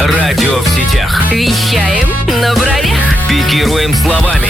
Радио в сетях. Вещаем на бровях. Пикируем словами.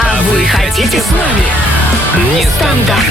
А вы хотите с нами? Нестандарт.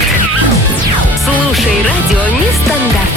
Слушай радио Нестандарт.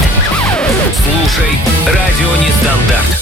Слушай Радио Нестандарт.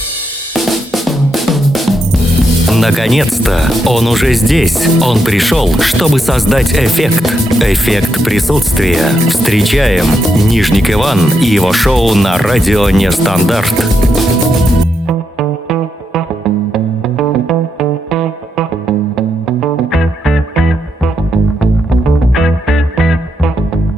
Наконец-то! Он уже здесь. Он пришел, чтобы создать эффект. Эффект присутствия. Встречаем Нижник Иван и его шоу на радио Нестандарт.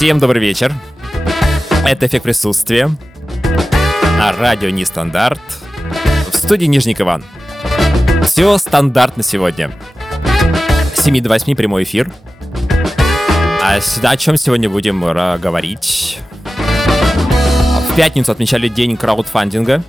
Всем добрый вечер. Это «Эффект присутствия» на радио Нестандарт в студии Нижник Иван. Все стандартно сегодня. С 7 до 8 прямой эфир. А сюда о чем сегодня будем говорить? В пятницу отмечали день краудфандинга.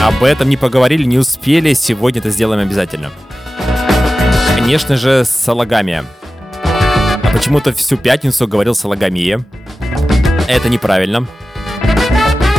Об этом не поговорили, не успели. Сегодня это сделаем обязательно. Конечно же, салагамия. А почему-то всю пятницу говорил салагамия. Это неправильно.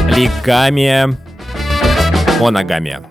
Лигамия. Моногамия.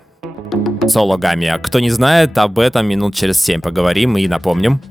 Сологамия. Кто не знает, об этом минут через 7 поговорим и напомним.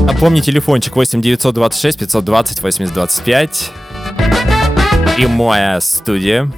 Напомни телефончик 8 926 520 80 25. Прямая студия.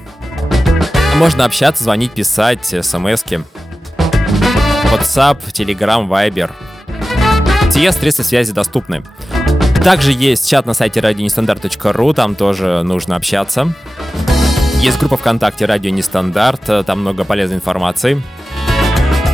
Можно общаться, звонить, писать, смски. WhatsApp, Telegram, Viber. Все средства связи доступны. Также есть чат на сайте радионестандарт.ру, там тоже нужно общаться. Есть группа ВКонтакте «Радио Нестандарт», там много полезной информации.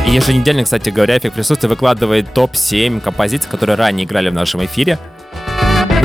И еженедельно, кстати говоря, эффект присутствия выкладывает топ-7 композиций, которые ранее играли в нашем эфире.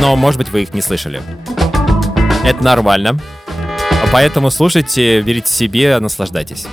Но, может быть, вы их не слышали. Это нормально. Поэтому слушайте, верите себе, наслаждайтесь.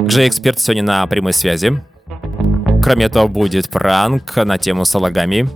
Джей Эксперт сегодня на прямой связи. Кроме этого, будет пранк на тему салагами.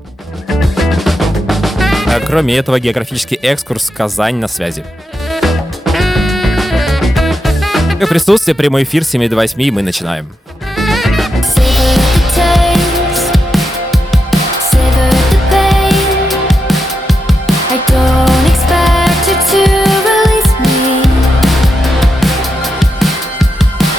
А кроме этого, географический экскурс Казань на связи. И присутствие, прямой эфир 7 до 8, и мы начинаем.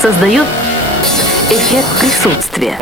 Создают эффект присутствия.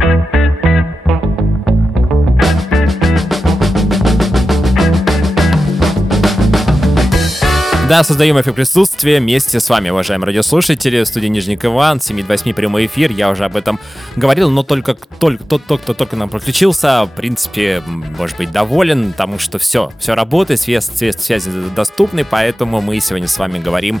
Да, создаем эффект присутствия вместе с вами, уважаемые радиослушатели. В студии Нижник Иван, 7 до 8 прямой эфир. Я уже об этом говорил, но только только тот, тот, кто только нам подключился, в принципе, может быть доволен, потому что все, все работает, связь, связь, связи доступны, поэтому мы сегодня с вами говорим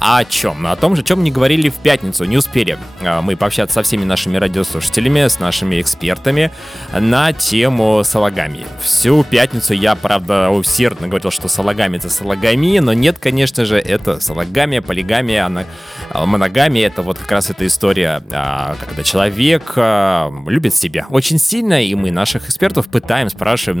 о чем? О том же, о чем не говорили в пятницу, не успели а, мы пообщаться со всеми нашими радиослушателями, с нашими экспертами на тему салагами. Всю пятницу я, правда, усердно говорил, что салагами это салагами, но нет, конечно же, это салагамия, полигамия, она, а, моногамия, это вот как раз эта история, а, когда человек а, любит себя очень сильно, и мы наших экспертов пытаем, спрашиваем,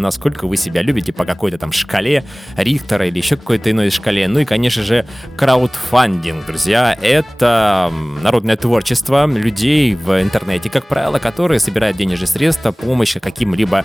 насколько вы себя любите по какой-то там шкале Рихтера или еще какой-то иной шкале. Ну и, конечно же, краудфандинг, друзья, это народное творчество людей в интернете, как правило, которые собирают денежные средства, помощь каким-либо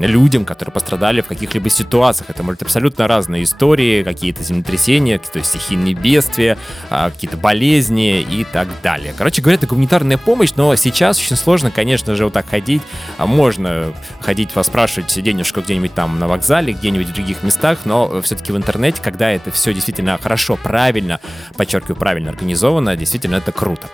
людям, которые пострадали в каких-либо ситуациях. Это может абсолютно разные истории, какие-то землетрясения, то есть стихийные бедствия, а, какие-то болезни и так далее. Короче говоря, это гуманитарная помощь, но сейчас очень сложно, конечно же, вот так ходить. А можно ходить, вас спрашивать денежку где-нибудь там на вокзале, где-нибудь в других местах, но все-таки в интернете, когда это все действительно хорошо, правильно, подчеркиваю, правильно организовано, действительно это круто.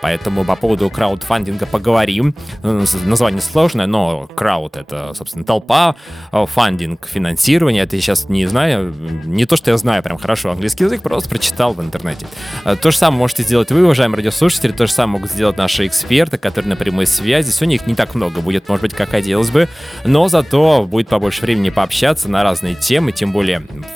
Поэтому по поводу краудфандинга поговорим. Название сложное, но крауд — это, собственно, толпа, фандинг — финансирование. Это я сейчас не знаю, не то, что я знаю прям хорошо английский язык, просто прочитал в интернете. А, то же самое можете сделать вы, уважаемые радиослушатели, то же самое могут сделать наши эксперты, которые на прямой связи. Сегодня их не так много будет, может быть, как хотелось бы, но зато будет побольше времени пообщаться на разные темы, тем более в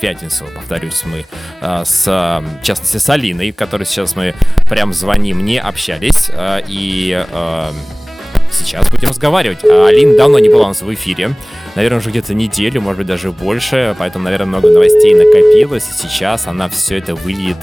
пятницу, повторюсь, мы а, с, в частности, с Алиной, которой сейчас мы прям звоним, не общались, а, и сейчас будем разговаривать. А Алин давно не была у нас в эфире. Наверное, уже где-то неделю, может быть, даже больше. Поэтому, наверное, много новостей накопилось. И сейчас она все это выльет,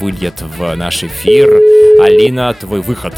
выльет в наш эфир. Алина, твой выход.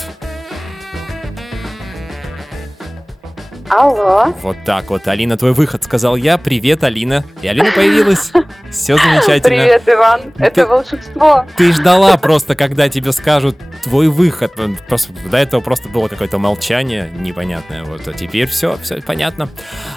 Алло. Вот так вот. Алина, твой выход, сказал я. Привет, Алина. И Алина появилась. Все замечательно. Привет, Иван. Это Ты- волшебство. Ты ждала просто, когда тебе скажут твой выход. Просто, до этого просто было какое-то молчание непонятное. Вот, а теперь все, все понятно.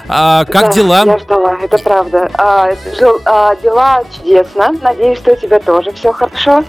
А, как Да, дела? Я ждала, это правда. А, жил- а, дела чудесно. Надеюсь, что у тебя тоже все хорошо.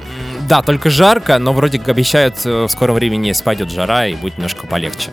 Да, только жарко, но вроде как обещают, э, в скором времени спадет жара и будет немножко полегче.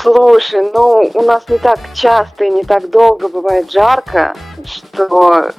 Слушай, ну у нас не так часто и не так долго бывает жарко, что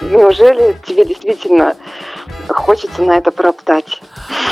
неужели тебе действительно хочется на это проптать?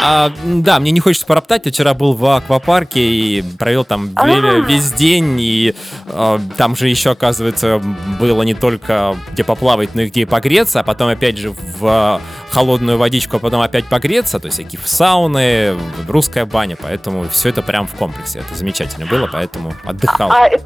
А, да, мне не хочется пороптать. Я вчера был в аквапарке и провел там ве- А. весь день. И э, там же еще, оказывается, было не только где поплавать, но и где погреться. А потом опять же в холодную водичку, а потом опять погреться. То есть всякие сауны, русская баня. Поэтому все это прям в комплексе. Это замечательно было, поэтому отдыхал. А э-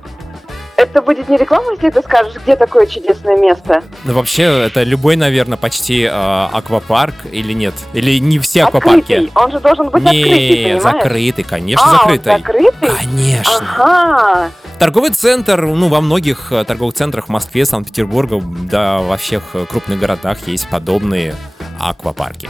это будет не реклама, если ты скажешь, где такое чудесное место? Ну, вообще, это любой, наверное, почти э, аквапарк или нет? Или не все аквапарки? Открытый. Он же должен быть открытый, Не, понимаешь? закрытый, конечно, а, он закрытый. закрытый? Конечно. Ага. Торговый центр, ну, во многих э, торговых центрах в Москве, Санкт-Петербурге, да, во всех э, крупных городах есть подобные аквапарки.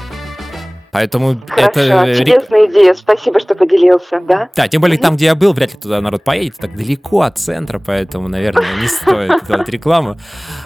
Поэтому Хорошо, это... ре- чудесная идея. Спасибо, что поделился, да? Да, тем более там, где я был, вряд ли туда народ поедет, так далеко от центра, поэтому, наверное, не стоит делать рекламу.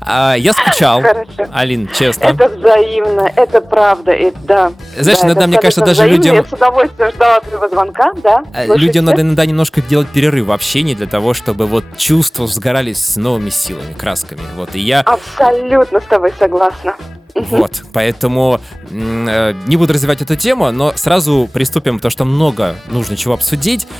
А, я скучал, Хорошо. Алин, честно. Это взаимно, это правда, и да. Знаешь, Да, иногда, мне кажется, даже взаимно. людям- Я с удовольствием ждала твоего звонка, да? Э, Слушайте. Людям надо иногда немножко делать перерыв в общении для того, чтобы вот чувства сгорались с новыми силами, красками. Вот, и я Абсолютно с тобой согласна. Вот, поэтому э, не буду развивать эту тему, но сразу приступим, потому что много нужно чего обсудить.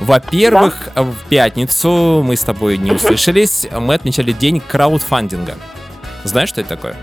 Во-первых, в пятницу мы с тобой не услышались, мы отмечали день краудфандинга. Знаешь, что это такое?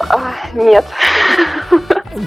А, нет.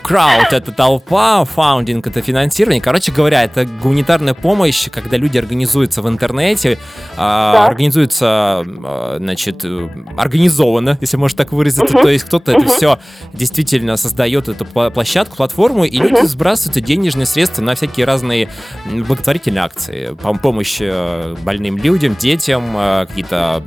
Крауд — это толпа, фаундинг — это финансирование. Короче говоря, это гуманитарная помощь, когда люди организуются в интернете, а, организуются, а, значит, э, организованно, если можно так выразиться. То есть кто-то это все действительно создает эту площадку, платформу, и люди сбрасывают денежные средства на всякие разные благотворительные акции, пом- помощь э, больным людям, детям, э, какие-то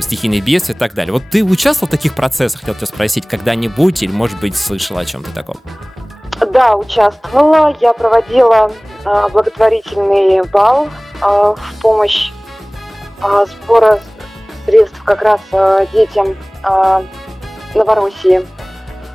стихийные бедствия и так далее. Вот ты участвовал в таких процессах, хотел тебя спросить, когда-нибудь, или, может быть, слышал о чем-то таком? Да, участвовала. Я проводила а, благотворительный бал а, в помощь а, сбора средств как раз а, детям а, Новороссии.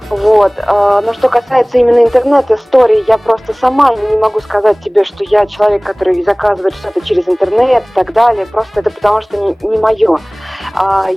Вот. Но что касается именно интернет-истории, я просто сама не могу сказать тебе, что я человек, который заказывает что-то через интернет и так далее. Просто это потому, что не, не мое.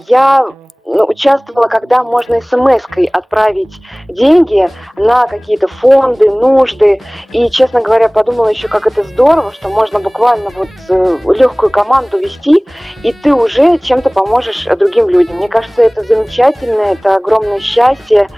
Я ну, участвовала, когда можно смс-кой отправить деньги на какие-то фонды, нужды. И, честно говоря, подумала еще, как это здорово, что можно буквально вот э, легкую команду вести, и ты уже чем-то поможешь другим людям. Мне кажется, это замечательно, это огромное счастье.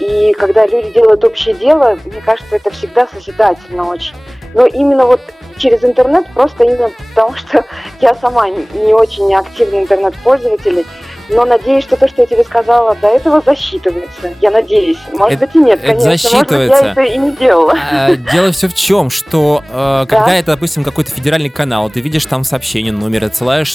И когда люди делают общее дело, мне кажется, это всегда созидательно очень. Но именно вот через интернет, просто именно потому, что я сама не очень активный интернет-пользователь, но надеюсь, что то, что я тебе сказала, до этого засчитывается. Я надеюсь. Может Это- быть и нет, это конечно. Может быть, засчитывается. я это и не делала. А, Дело все в чем, что э, когда Да. это, допустим, какой-то федеральный канал, ты видишь там сообщение, номер, отсылаешь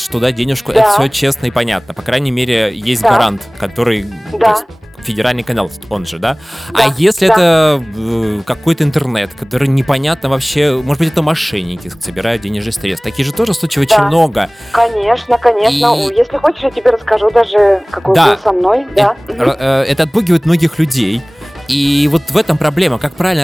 туда денежку, Да. это все честно и понятно. По крайней мере, есть Да. гарант, который то Да. Федеральный канал, он же, да? Да, А если да. это э, какой-то интернет, который непонятно вообще, может быть, это мошенники собирают денежные средства. Таких же тоже случаев очень Да. много. Конечно, конечно. И- Если хочешь, я тебе расскажу даже, какой Да. был со мной. Да. И, р- э, это отпугивает многих людей. И вот в этом проблема, как правильно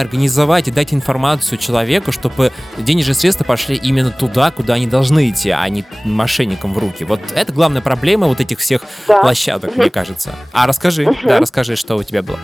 организовать и дать информацию человеку, чтобы денежные средства пошли именно туда, куда они должны идти, а не мошенникам в руки. Вот это главная проблема вот этих всех Да. площадок, мне кажется. А расскажи, да, расскажи, что у тебя было.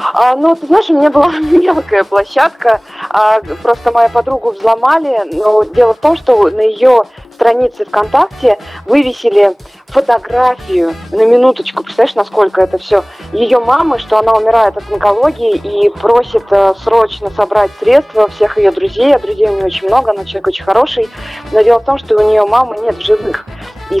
А, ну, ты знаешь, у меня была мелкая площадка, а, просто мою подругу взломали, но дело в том, что на ее странице ВКонтакте вывесили фотографию, на минуточку, представляешь, насколько это все, ее мамы, что она умирает от онкологии и просит э, срочно собрать средства всех ее друзей, а друзей у нее очень много, она человек очень хороший, но дело в том, что у нее мамы нет в живых. И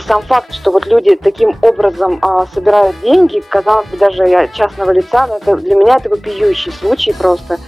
сам факт, что вот люди таким образом а, собирают деньги, казалось бы, даже от частного лица, но это, для меня это вопиющий случай просто.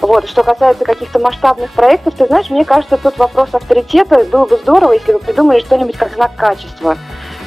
Вот, что касается каких-то масштабных проектов, ты знаешь, мне кажется, тут вопрос авторитета. Было бы здорово, если бы придумали что-нибудь как знак качества,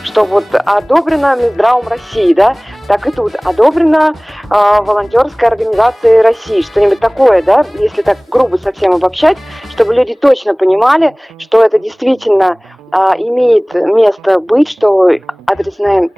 что вот одобрено Минздравом России, да, так и тут. Одобрено а, волонтерской организацией России, что-нибудь такое, да, если так грубо совсем обобщать, чтобы люди точно понимали, что это действительно а, имеет место быть, что адресные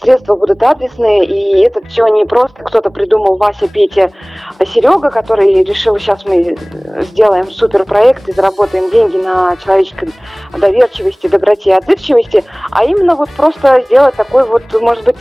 средства будут адресные, и это все не просто. Кто-то придумал Вася, Петя, а Серега, который решил, сейчас мы э, сделаем суперпроект и заработаем деньги на человеческой доверчивости, доброте и отзывчивости, а именно вот просто сделать такой вот, может быть,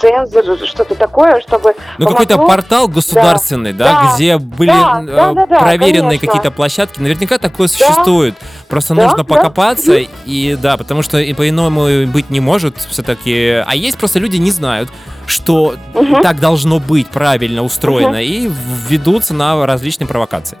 цензор, что-то такое, чтобы Ну, какой-то помогло- портал государственный, да, Да. где были Да, э, да, да, да, проверенные какие-то площадки. Наверняка такое существует. Просто Да, нужно да. покопаться, и да, потому что и по-иному быть не может все-таки. А есть просто люди не знают, что Мгм. так должно быть правильно устроено, и ведутся на различные провокации.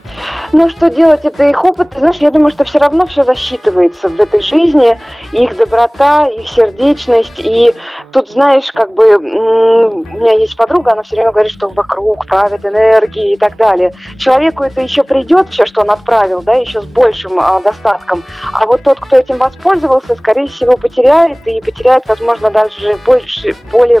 Ну, что делать, это их опыт. Знаешь, я думаю, что все равно все засчитывается в этой жизни. Их доброта, их сердечность. И тут, знаешь, как бы у меня есть подруга, она все время говорит, что вокруг правят энергии и так далее. Человеку это еще придет, все, что он отправил, да, еще с большим а, достатком. А вот тот, кто этим воспользовался, скорее всего, потеряет и потеряет, возможно, даже больше, более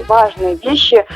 важные вещи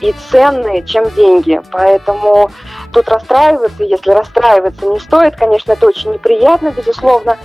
и ценные, чем деньги. Поэтому тут расстраиваться, если расстраиваться не стоит, конечно, это очень неприятно, безусловно,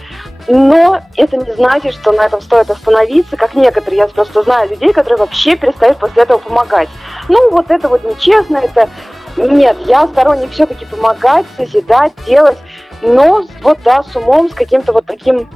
но это не значит, что на этом стоит остановиться, как некоторые, я просто знаю людей, которые вообще перестают после этого помогать. Ну, вот это вот нечестно, это... Нет, я сторонник все-таки помогать, созидать, делать, но вот, да, с умом, с каким-то вот таким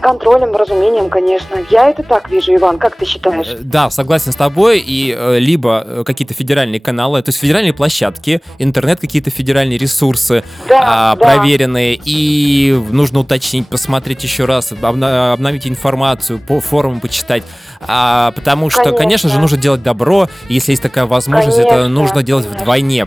контролем, разумением, конечно. Я это так вижу, Иван, как ты считаешь? Э, Да, согласен с тобой. И э, либо э, какие-то федеральные каналы, то есть федеральные площадки, интернет, какие-то федеральные ресурсы Да, а, да. проверенные. И нужно уточнить, посмотреть еще раз, обна- обновить информацию, по форумам почитать. А, потому что, конечно. Конечно. же, нужно делать добро. Если есть такая возможность, это Конечно, нужно делать вдвойне.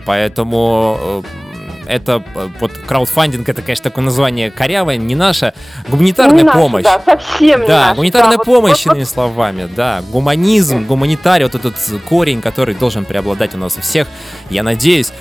Поэтому э, это э, вот краудфандинг, это, конечно, такое название корявое, не наше. Гуманитарная Не наша, помощь. Да, совсем не Да, наша. гуманитарная вот- помощь, вот- иными словами, да. Гуманизм, гуманитарий, вот этот корень, который должен преобладать у нас у всех, я надеюсь.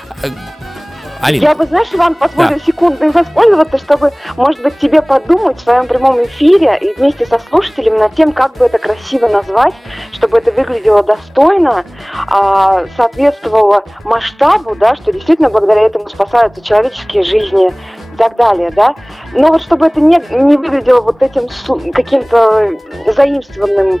Алина, Я бы, знаешь, Иван, позволю Да. секунду воспользоваться, чтобы, может быть, тебе подумать в своем прямом эфире и вместе со слушателями над тем, как бы это красиво назвать, чтобы это выглядело достойно, а, соответствовало масштабу, да, что действительно благодаря этому спасаются человеческие жизни и так далее, да. Но вот чтобы это не, не выглядело вот этим каким-то заимствованным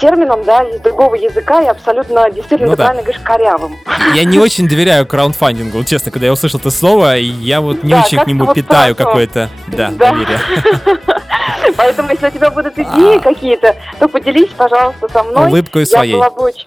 термином, да, из другого языка и абсолютно, действительно, Ну ты да. правильно говоришь, корявым. я не очень доверяю краундфандингу, честно, когда я услышал это слово, я вот не Да, очень к нему вот питаю какое-то, да, Да. доверие. Поэтому, если у тебя будут идеи А. какие-то, то поделись, пожалуйста, со мной. Улыбкой Я своей. была бы очень...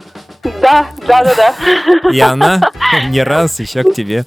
Да, да, да, да. И она не раз еще к тебе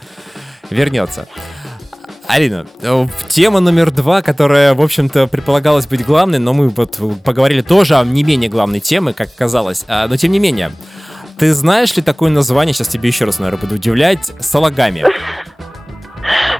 вернется. Алина, э, тема номер два, которая, в общем-то, предполагалась быть главной, но мы вот поговорили тоже о не менее главной темы, как оказалось. А, Но тем не менее, ты знаешь ли такое название, сейчас тебе еще раз, наверное, буду удивлять, салагами?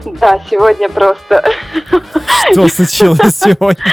Да, сегодня просто. Что случилось сегодня?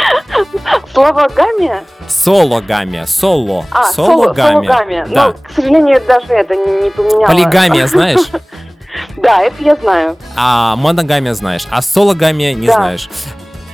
Слово гамия? Сологами, соло, А, соло, сологами. Да. Ну, к сожалению, даже это не, не поменяло. Полигамия знаешь? Да, это я знаю. А моногамия знаешь, а сологамия не Да. знаешь.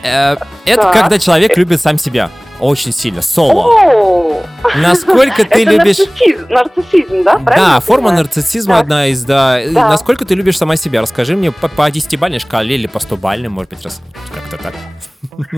Э, Это Так. когда человек любит сам себя. Очень сильно. Соло. О, Насколько ты это любишь... нарциссизм, нарциссизм, да? Правильно Да, форма нарциссизма Так. одна из, да. Да. Насколько ты любишь сама себя? Расскажи мне по, по 10-бальной шкале или по 100-бальной, может быть, раз как-то так.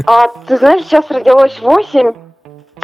А, ты знаешь, сейчас родилось 8,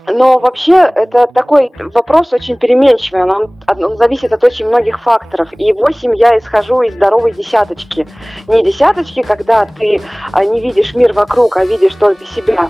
но вообще это такой вопрос очень переменчивый, он, он зависит от очень многих факторов. И 8 я исхожу из здоровой десяточки. Не десяточки, когда ты а, не видишь мир вокруг, а видишь только себя.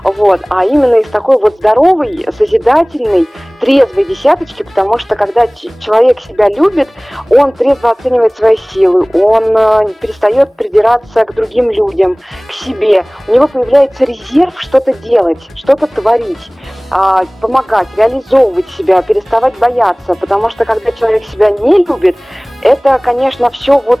Вот. А именно из такой вот здоровой, созидательной, трезвой десяточки, потому что когда человек себя любит, он трезво оценивает свои силы, он э, перестает придираться к другим людям, к себе. У него появляется резерв что-то делать, что-то творить, а, помогать, реализовывать себя, переставать бояться, потому что когда человек себя не любит, это, конечно, все вот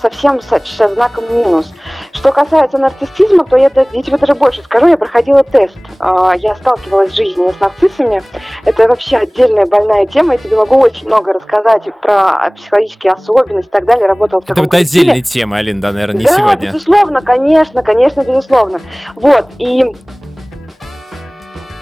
совсем со, со знаком минус. Что касается нарциссизма, то я, да- я тебе даже больше скажу, я проходила тест. А, Я сталкивалась в жизни с нарциссами. Это вообще отдельная больная тема. Я тебе могу очень много рассказать про психологические особенности и так далее. Работала в Это таком вот коллективе. отдельная тема, Алин, да, наверное, не да, сегодня. безусловно, конечно, конечно, безусловно. Вот, и...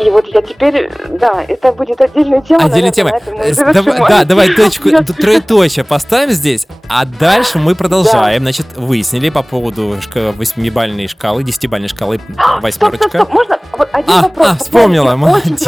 И вот я теперь, да, это будет отдельная тема. Отдельная наверное, тема. Э, давай- да, давай точку, троеточие поставим здесь, а дальше мы продолжаем. Значит, выяснили по поводу восьмибальной шкалы, десятибальной шкалы Стоп, стоп, восьмерочка. стоп, можно вот один А, вопрос? а, вспомнила, молодец.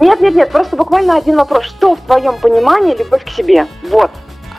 Нет, нет, нет, просто буквально один вопрос. Что в твоем понимании любовь к себе? Вот.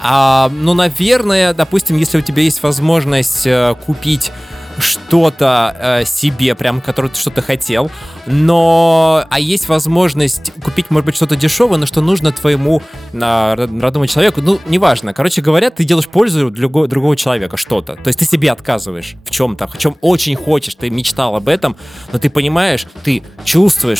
А, ну, наверное, допустим, если у тебя есть возможность э, купить что-то э, себе, прям, которое ты что-то хотел, но, а есть возможность купить, может быть, что-то дешевое, но что нужно твоему род- родному человеку, ну, неважно. Короче говоря, ты делаешь пользу для другого, другого человека что-то. То есть ты себе отказываешь в чем-то, в чем очень хочешь, ты мечтал об этом, но ты понимаешь, ты чувствуешь,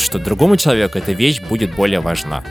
что другому человеку эта вещь будет более важна.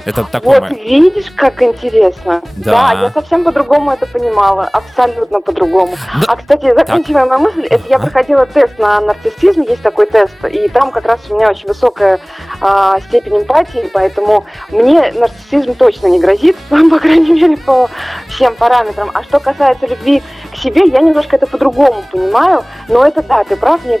Это такое. Вот видишь, как интересно. Да. я совсем по-другому это понимала, абсолютно по-другому. Ну, а, кстати, заканчивая мою мысль, это я проходила тест на нарциссизм, есть такой тест, и там как раз у меня очень высокая а, степень эмпатии, поэтому мне нарциссизм точно не грозит, по крайней мере, по всем параметрам. А что касается любви к себе, я немножко это по-другому понимаю, но это да, ты прав, мне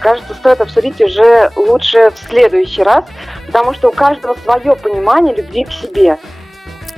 кажется, стоит обсудить уже лучше в следующий раз, потому что у каждого свое понимание любви к себе.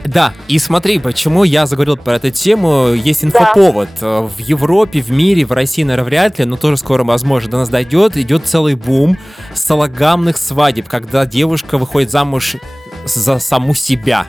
Да, и смотри, почему я заговорил про эту тему. Есть инфоповод. Э, В Европе, в мире, в России, наверное, вряд ли, но тоже скоро, возможно, до нас дойдет. Идет целый бум салагамных свадеб, когда девушка выходит замуж за саму себя.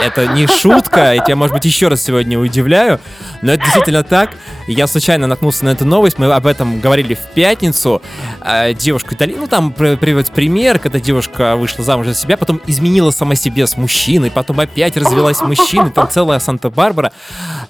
Это не шутка, я тебя, может быть, еще раз сегодня удивляю, но это действительно так. Я случайно наткнулся на эту новость, мы об этом говорили в пятницу. Э, Девушка Итали... ну там при- приводится пример, когда девушка вышла замуж за себя, потом изменила сама себе с мужчиной, потом опять развелась с мужчиной, там целая Санта-Барбара.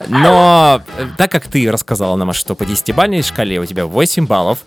Но э, так как ты рассказала нам, что по 10-бальной шкале у тебя 8 баллов,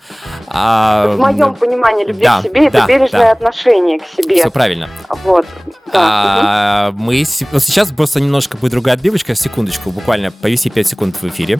а, В моем понимании любви да, к себе это да, бережное да. отношение к себе. все правильно. Вот. Да. А, мы вот сейчас просто немножко будет другая отбивочка, секундочку, буквально повиси 5 секунд в эфире.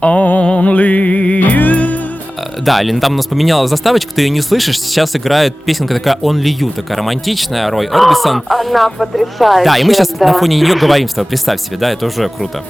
А, Да, Алина, там у нас поменяла заставочку, ты ее не слышишь. Сейчас играет песенка такая Only You, такая романтичная, Рой Орбисон. Она потрясающая. Да, и мы сейчас да. на фоне нее говорим с тобой, представь себе, да, это уже круто.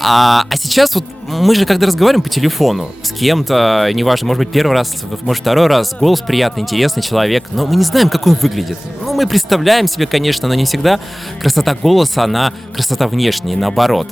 А, а сейчас вот мы же когда разговариваем по телефону с кем-то, неважно, может быть первый раз, может второй раз, голос приятный, интересный человек, но мы не знаем, как он выглядит. Ну, мы представляем себе, конечно, но не всегда красота голоса, она красота внешняя, наоборот.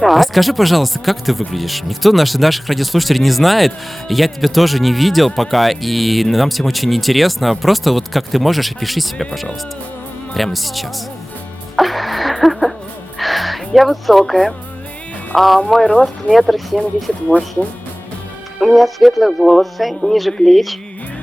Так. Расскажи, пожалуйста, как ты выглядишь? Никто наших, наших радиослушателей не знает, я тебя тоже не видел пока, и нам всем очень интересно. Просто вот как ты можешь, опиши себя, пожалуйста. Прямо сейчас. Я высокая. А, мой рост метр семьдесят восемь. У меня светлые волосы, ниже плеч,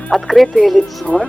открытое лицо,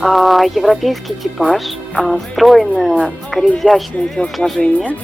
а, европейский типаж, а, стройное, скорее изящное телосложение.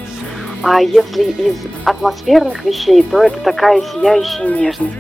А если из атмосферных вещей, то это такая сияющая нежность.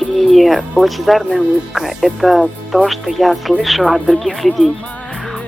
И лучезарная улыбка – это то, что я слышу от других людей.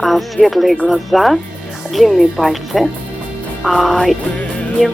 А, светлые глаза, длинные пальцы, а, и,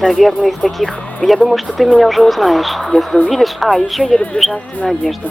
наверное, из таких... Я думаю, что ты меня уже узнаешь, если увидишь. А, еще я люблю женственную одежду.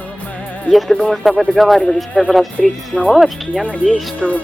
Если бы мы с тобой договаривались первый раз встретиться на лавочке, я надеюсь, что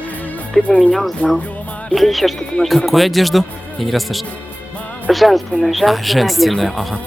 ты бы меня узнал. Или еще что-то нужно Какую добавить. одежду? Я не расслышал. Женственную, женственную А, женственную, одежду. ага.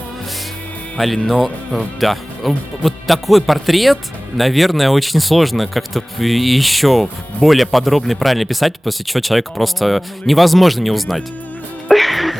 Алин, ну, э, да. Вот такой портрет, наверное, очень сложно как-то еще более подробно и правильно писать, после чего человека просто невозможно не узнать.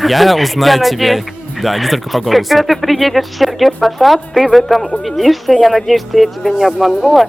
Я узнаю Я тебя, надеюсь. да, не только по голосу. Когда ты приедешь в Сергеев Посад, ты в этом убедишься. Я надеюсь, что я тебя не обманула.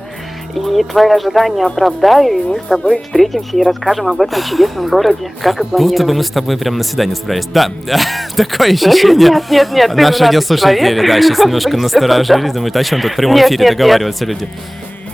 И твои ожидания оправдаю, и мы с тобой встретимся и расскажем об этом чудесном городе, как и планировали. Будто бы мы с тобой прям на свидание собрались. Да, такое ощущение. Нет, нет, нет, Наши радиослушатели, да, сейчас немножко насторожились, думают, о чем тут в прямом эфире договариваются люди.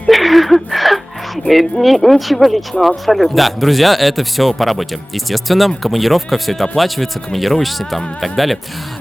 Ни- Ничего личного, абсолютно. Да, друзья, это все по работе. Естественно, командировка, все это оплачивается, командировочный там и так далее.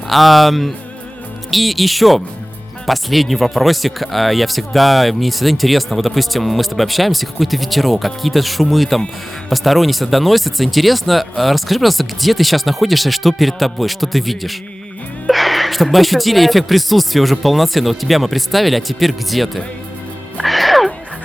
Ам, и еще последний вопросик. А, Я всегда, мне всегда интересно, вот, допустим, мы с тобой общаемся, какой-то ветерок, какие-то шумы там посторонние сюда доносятся. Интересно, а, расскажи, пожалуйста, где ты сейчас находишься, что перед тобой, что ты видишь? Чтобы мы ощутили эффект присутствия уже полноценно. Вот тебя мы представили, а теперь где ты?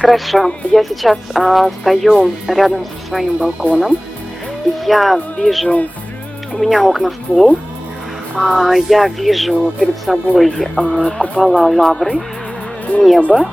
Хорошо, я сейчас а, стою рядом со своим балконом. Я вижу, у меня окна в пол. А, я вижу перед собой а, купола лавры, небо,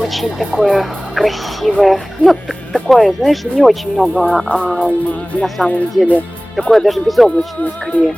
очень такое красивое. Ну, такое, знаешь, не очень много а, на самом деле, такое даже безоблачное скорее.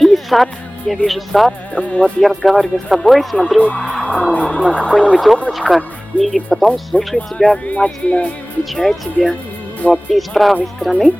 И сад, я вижу сад. Вот, я разговариваю с тобой, смотрю а, на какое-нибудь облачко, и потом слушаю тебя внимательно, отвечаю тебе. Вот. И с правой стороны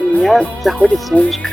у меня заходит солнышко.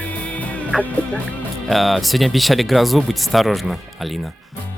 Как-то так. А, Сегодня обещали грозу, будь осторожна, Алина.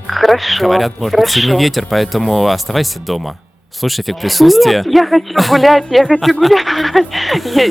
Хорошо. Говорят, может быть сильный ветер, поэтому оставайся дома. Слушай эффект присутствия. Нет, я хочу гулять, я хочу гулять.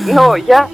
Но я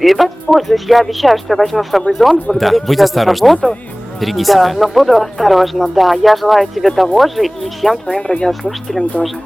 э, воспользуюсь, я обещаю, что я возьму с собой зонт, благодарю Да, будь тебя осторожна. за заботу. Береги да, себя. но буду осторожна, да. Я желаю тебе того же и всем твоим радиослушателям тоже.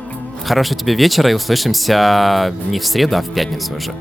Хорошего тебе вечера и услышимся не в среду, а в пятницу уже.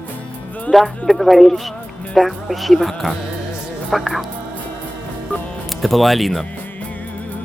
Да, договорились. Да, спасибо. Пока. Пока. Это была Алина.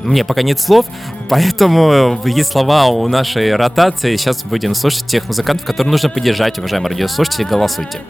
Мне пока нет слов, поэтому есть слова у нашей ротации. Сейчас будем слушать тех музыкантов, которые нужно поддержать, уважаемые радиослушатели. Голосуйте.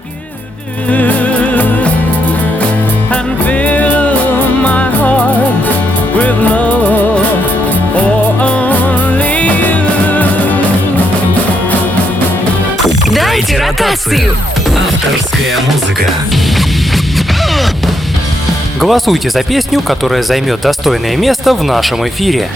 And fill my heart with love for only you. Дайте ротацию. Авторская музыка. Голосуйте за песню, которая займет достойное место в нашем эфире.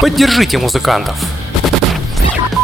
Поддержите музыкантов.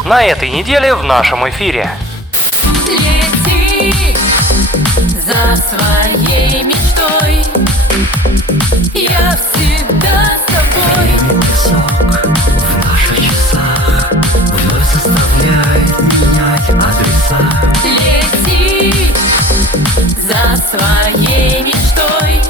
На этой неделе в нашем эфире. За своей мечтой. Я всегда с тобой. Песок в наших часах Вновь заставляет менять адреса. Лети за своей мечтой.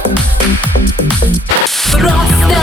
Просто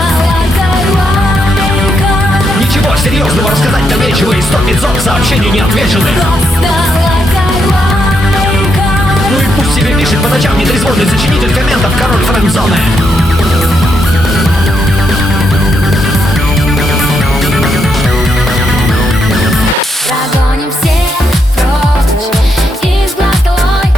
Ничего серьезного рассказать нам нечего И сто пятьсот сообщений не отвечены. Просто пусть себе пишет по ночам Нетрезвонный сочинитель комментов Король френдзоны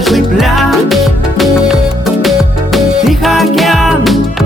Сказочный пляж Тихий океан,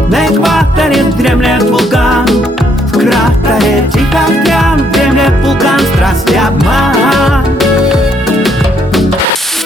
на экваторе дремлет вулкан. В кратере Тихий океан, дремлет вулкан. Страсть и обман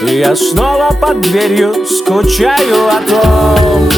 Я снова под дверью скучаю о том.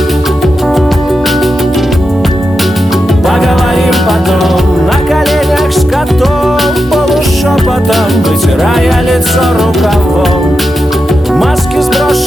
Поговорим потом на коленях с котом Полушепотом, вытирая лицо рукавом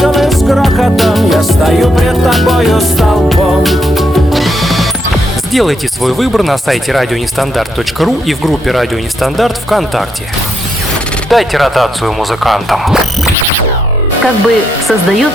Маски сброшены с грохотом Я стою пред тобою столбом Сделайте свой выбор на сайте радионестандарт.ру и в группе «Радио Нестандарт» ВКонтакте. Дайте ротацию музыкантам. Как бы создают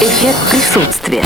эффект присутствия.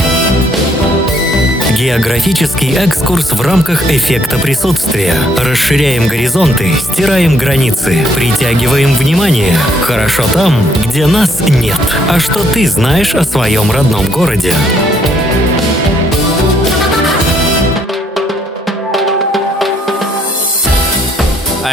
Географический экскурс в рамках эффекта присутствия. Расширяем горизонты, стираем границы, притягиваем внимание. Хорошо там, где нас нет. А что ты знаешь о своем родном городе?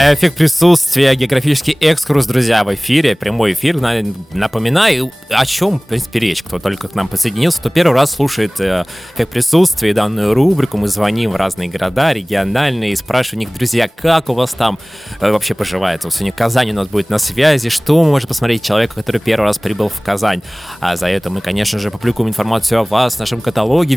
А Эффект присутствия, географический экскурс, друзья, в эфире, прямой эфир. На- Напоминаю, о чем, в принципе, речь. Кто только к нам присоединился, кто первый раз слушает э, эффект присутствия, данную рубрику, мы звоним в разные города, региональные, и спрашиваем у них, друзья, как у вас там э, вообще поживается. Вот сегодня Казань у нас будет на связи, что может посмотреть человек, который первый раз прибыл в Казань. А за это мы, конечно же, публикуем информацию о вас в нашем каталоге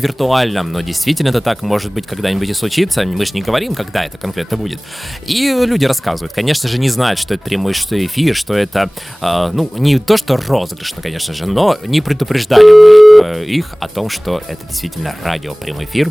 виртуальном, но действительно это так может быть когда-нибудь и случится. Мы же не говорим, когда это конкретно будет. И люди рассказывают. Конечно же, не знают, что это прямой, что эфир, что это, э, ну, не то, что розыгрышно, конечно же, но не предупреждали мы э, их о том, что это действительно радио, прямой эфир.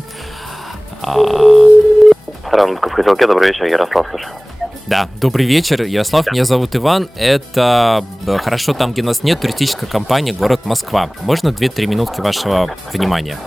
А, Рановка в хотелке, добрый вечер, Ярослав, да, добрый вечер, Ярослав, меня зовут Иван. Это «Хорошо там, где нас нет» туристическая компания «Город Москва». Можно 2-3 минутки вашего внимания?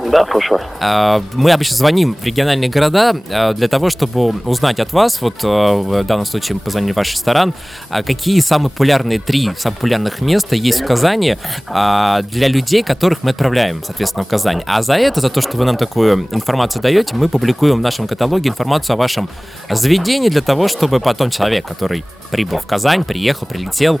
Да, слушаю. А, Мы обычно звоним в региональные города а, для того, чтобы узнать от вас, вот а, в данном случае мы позвонили в ваш ресторан, какие самые популярные три самых популярных места есть в Казани для людей, которых мы отправляем, соответственно, в Казань. А за это, за то, что вы нам такую информацию даете, мы публикуем в нашем каталоге информацию о вашем заведении для того, чтобы потом человек, который прибыл в Казань, приехал, прилетел,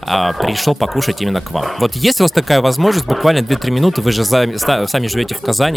пришел покушать именно к вам. Вот если у вас такая возможность, буквально 2-3 минуты, вы же сами живете в Казани,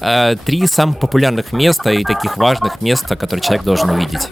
э, три самых популярных места и таких важных места, которые человек должен увидеть.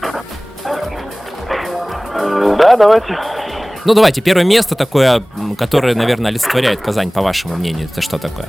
Да, давайте. Ну, давайте, первое место такое, которое, наверное, олицетворяет Казань, по вашему мнению, это что такое?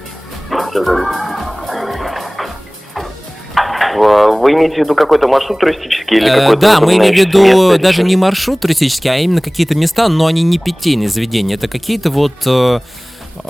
Вы имеете в виду какой-то маршрут туристический или Э, какой-то да, мы имеем в виду даже не маршрут туристический, а именно какие-то места, но они не питейные заведения, это какие-то вот э,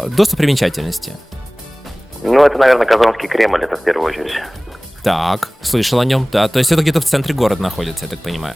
достопримечательности. Ну, это, наверное, Казанский Кремль, это в первую очередь. Так, слышал о нем, да, то есть это где-то в центре города находится, я так понимаю.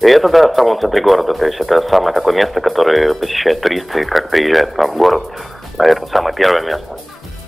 И это, да, в самом центре города, то есть это самое такое место, которое посещают туристы, как приезжают нам в город. Наверное, самое первое место.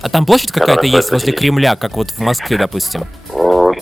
А там площадь какая-то есть возле посетить. Кремля, как вот в Москве, допустим? Э,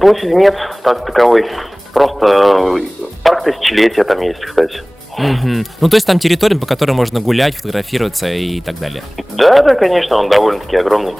Площади нет, так таковой. Просто э, парк тысячелетия там есть, кстати. Ну, то есть там территория, по которой можно гулять, фотографироваться и так далее. Да, да, конечно, он довольно-таки огромный.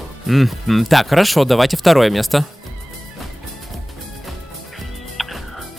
Так, хорошо, давайте второе место.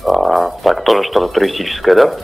А, так, тоже что-то туристическое, да?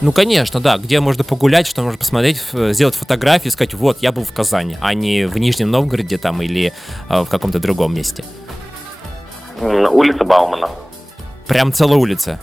Ну, конечно, да, где можно погулять, что можно посмотреть, сделать фотографии, сказать, вот, я был в Казани, а не в Нижнем Новгороде там или э, в каком-то другом месте. Улица Баумана. Прям целая улица.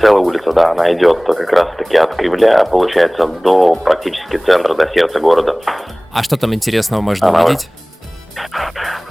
Целая улица, да, она идет как раз-таки от Кремля, получается, до практически центра, до сердца города. А что там интересного можно Ага. увидеть?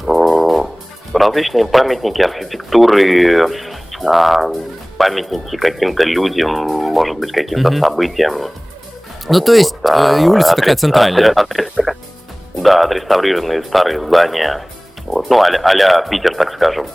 Э, Различные памятники архитектуры, а, памятники каким-то людям, может быть, каким-то Мгм. событиям. Ну, то есть, а, э, и улица такая отре- центральная. отре- отре- Да, отреставрированные старые здания. Вот, ну, а-ля, Питер, так скажем.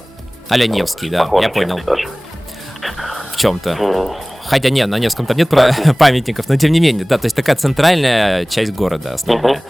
а Невский, да, Похоже я понял, даже. В чем-то. Хотя нет, на Невском там нет памятников, но тем не менее, да, то есть такая центральная часть города основная.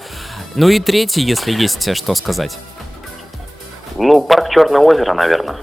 Ну и третий, если есть э, что сказать. Ну, парк Черное озеро, наверное.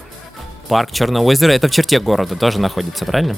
Парк Черное озеро, это в черте города тоже находится, правильно?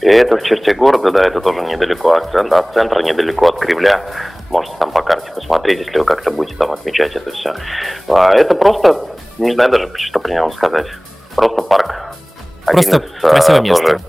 И это в черте города, да, это тоже недалеко от центра, от центра, недалеко от Кремля. Можете там по карте посмотреть, если вы как-то будете там отмечать это все. Это просто, не знаю даже, что про него сказать. Просто парк. Просто Один из, а, красивое место.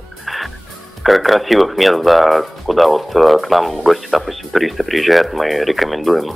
красивых мест, да, куда вот э, к нам в гости, допустим, туристы приезжают, мы рекомендуем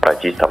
пройтись там.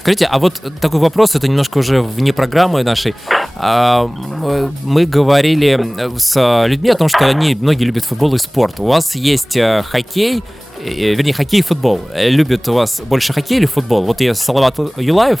Скажите, а вот такой вопрос, это немножко уже вне программы нашей. А, Мы говорили э, с людьми о том, что они многие любят футбол и спорт. У вас есть э, хоккей, э, вернее, хоккей и футбол. Э, Любят у вас больше хоккей или футбол? Вот я Салават Юлаев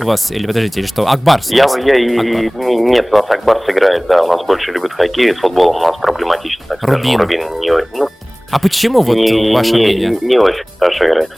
у вас, или подождите, или что? Акбарс Я, я и, не- нет, у нас Акбарс играет, да, у нас больше любит хоккей, с футболом у нас проблематично, так скажем. Рубин. Рубин не, о- ну, А почему вот не, ваше не- мнение? не очень хорошо играет.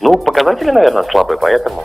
Ну, показатели, наверное, слабые, поэтому.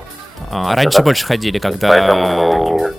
А, раньше да. больше ходили, когда... Поэтому...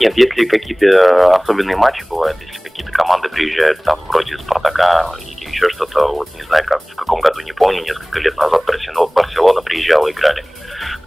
Нет, если какие-то особенные матчи бывают, если какие-то команды приезжают, там, вроде Спартака или еще что-то, вот не знаю, как в каком году, не помню, несколько лет назад Барселона, Барселона приезжала, играли.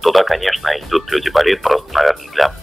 Туда, конечно, идут люди болеют просто, наверное, для...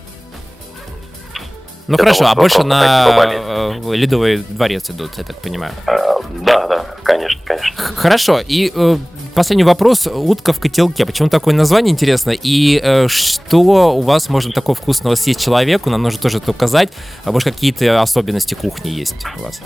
Ну для хорошо, а чтобы больше просто пойти на э, Ледовый дворец идут, я так понимаю. э, Да, да, конечно, конечно. Хорошо, и э, последний вопрос. Утка в котелке. Почему такое название интересно? И э, что у вас можно такого вкусного съесть человеку? Нам нужно тоже это указать. А может, какие-то особенности кухни есть у вас?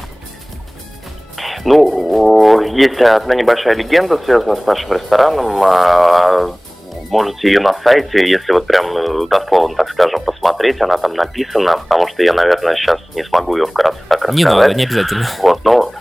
Ну, есть одна небольшая легенда, связанная с нашим рестораном. Можете ее на сайте, если вот прям э, дословно, так скажем, посмотреть, она там написана, потому что я, наверное, сейчас не смогу ее вкратце так рассказать. Не надо, не обязательно. Вот, ну,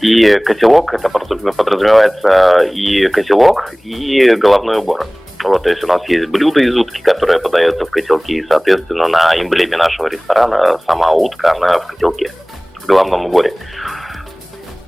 и котелок, это подразум- подразумевается и котелок, и головной убор. Вот, то есть у нас есть блюдо из утки, которое подается в котелке, и, соответственно, на эмблеме нашего ресторана сама утка, она в котелке, в головном уборе.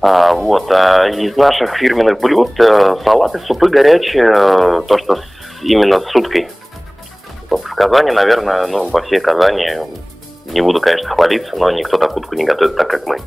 А, вот, а из наших фирменных блюд э, салаты, супы горячие, э, то, что с- именно с уткой. Вот в Казани, наверное, ну, во всей Казани, не буду, конечно, хвалиться, но никто так утку не готовит так, как мы.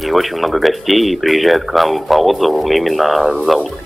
И очень много гостей приезжают к нам по отзывам именно за уткой.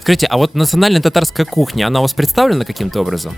Скажите, а вот национальная татарская кухня, она у вас представлена каким-то образом?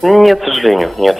Нет, к сожалению, нет.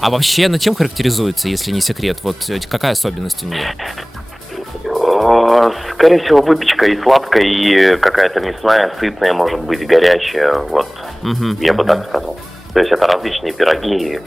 А вообще на чем характеризуется, если не секрет? Вот э, какая особенность у нее? Скорее всего, выпечка и сладкая, и какая-то мясная, сытная, может быть, горячая. Вот, Мгм, я бы так сказал. То есть это различные пироги.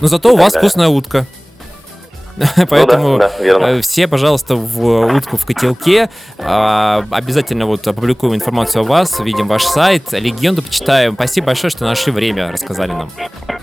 Но зато у вас Да. вкусная утка. Поэтому Ну да, верно. э, все, пожалуйста, в утку в котелке. А, Обязательно вот опубликуем информацию о вас, видим ваш сайт, легенду почитаем. Спасибо большое, что нашли время, рассказали нам.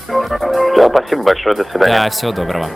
Да, спасибо большое, до свидания. Да, всего доброго.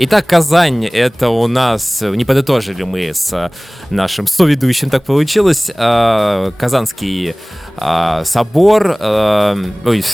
Итак, Казань, это у нас, не подытожили мы с э, нашим соведущим, так получилось, э, Казанский э, собор, э, ой,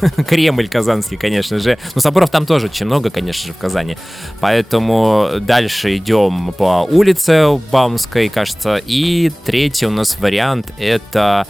Кремль Казанский, конечно же. Но соборов там тоже очень много, конечно же, в Казани. Поэтому дальше идем по улице Баумской, кажется. И третий у нас вариант это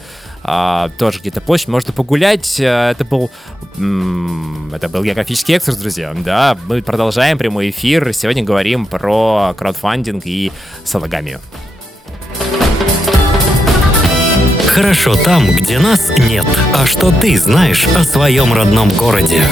а, тоже где-то площадь, можно погулять. А, Это был, это был географический экскурс, друзья. Да, мы продолжаем прямой эфир. Сегодня говорим про краудфандинг и салагамию. Хорошо там, где нас нет. А что ты знаешь о своем родном городе?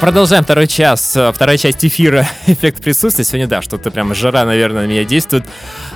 Продолжаем второй час, э, вторая часть эфира «Эффект присутствия». Сегодня, да, что-то прям жара, наверное, на меня действует.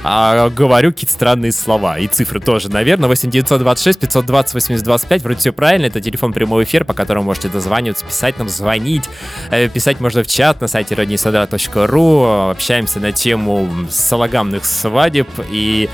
А, говорю какие-то странные слова. И цифры тоже, наверное. 8 926 520 80 25. Вроде все правильно. Это телефон прямого эфира, по которому можете дозваниваться, писать нам, звонить. Э, Писать можно в чат на сайте роднисада.ру. Общаемся на тему сологамных свадеб и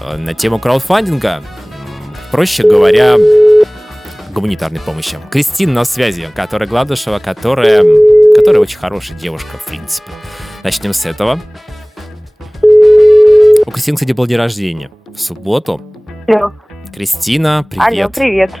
э, на тему краудфандинга. Проще говоря, гуманитарной помощи. Кристина на связи, которая Гладышева, которая, которая очень хорошая девушка, в принципе. Начнем с этого. У Кристины, кстати, был день рождения в субботу. Алло. Кристина, привет. Алло, привет.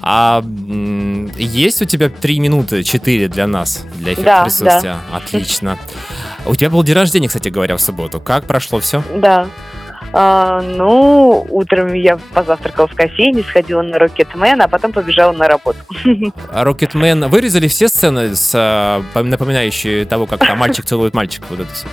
А есть у тебя три минуты, четыре для нас, для эффекта Да, присутствия? Отлично. У тебя был день рождения, кстати говоря, в субботу. Как прошло все? Да. А, ну, утром я позавтракала в кофейне, сходила на Рокетмен, а потом побежала на работу. Рокетмен вырезали все сцены, с, а, пом- напоминающие того, как там мальчик целует мальчика. Вот это всё?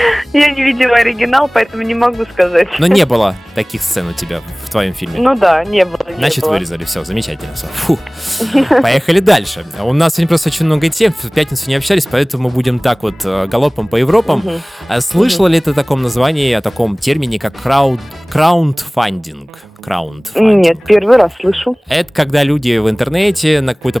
Я не видела оригинал, поэтому не могу сказать. Но не было таких сцен у тебя в твоем фильме. Ну да, не было. не Значит, было. вырезали. Все, замечательно. Фу. Поехали дальше. У нас сегодня просто очень много тем. В пятницу не общались, поэтому мы будем так вот э, галопом по Европам. А Слышала ли ты о таком названии, о таком термине, как крауд, краундфандинг? Краундфандинг. Нет, первый раз слышу. Это когда люди в интернете на какой-то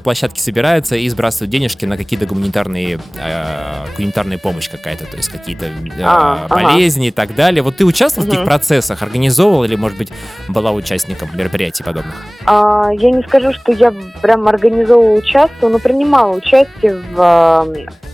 площадке собираются и сбрасывают денежки на какие-то гуманитарные, э, гуманитарная помощь какая-то, то есть какие-то э, А, ага. болезни и так далее. Вот ты участвовал в Мгм. таких процессах, организовывал или, может быть, была участником мероприятий подобных? А, я не скажу, что я прям организовывала, участвовала, но принимала участие в а,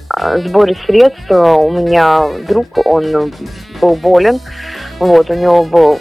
а, сборе средств. У меня друг, он был болен. Вот, у него был,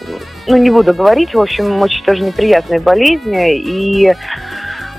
ну, не буду говорить, в общем, очень тоже неприятная болезнь. И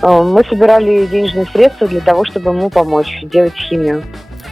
э, мы собирали денежные средства для того, чтобы ему помочь делать химию.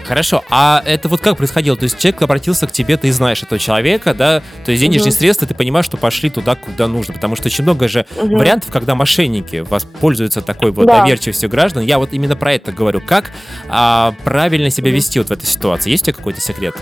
Хорошо, а это вот как происходило? То есть человек обратился к тебе, ты знаешь этого человека, да? То есть денежные Мгм. средства, ты понимаешь, что пошли туда, куда нужно. Потому что очень много же Мгм. вариантов, когда мошенники воспользуются такой вот Да. доверчивостью граждан. Я вот именно про это говорю. Как а, правильно себя вести вот в этой ситуации? Есть у тебя какой-то секрет?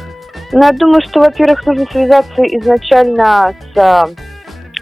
Ну, я думаю, что, во-первых, нужно связаться изначально с а,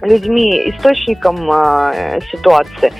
людьми, источником э, ситуации.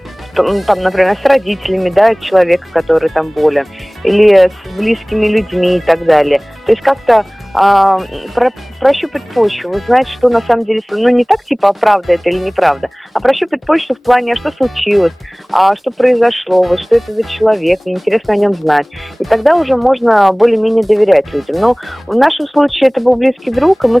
Ну, Там, например, с родителями, да, человека, который там болен, или с близкими людьми и так далее. То есть как-то а, про- прощупать почву, узнать, что на самом деле, ну не так типа, а правда это или неправда, а прощупать почву в плане, а что случилось, а что произошло, вот что это за человек, мне интересно о нем знать. И тогда уже можно более-менее доверять людям. Но в нашем случае это был близкий друг, и мы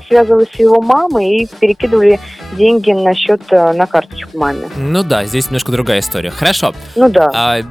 связывались с его мамой и перекидывали деньги на счет, э, на карточку маме. Ну да, здесь немножко другая история. Хорошо. Ну да. А, э,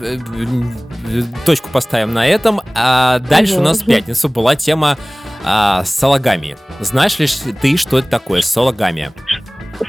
точку поставим на этом. А дальше у нас в пятницу была тема а, сологами. Знаешь ли ты, что это такое сологамия?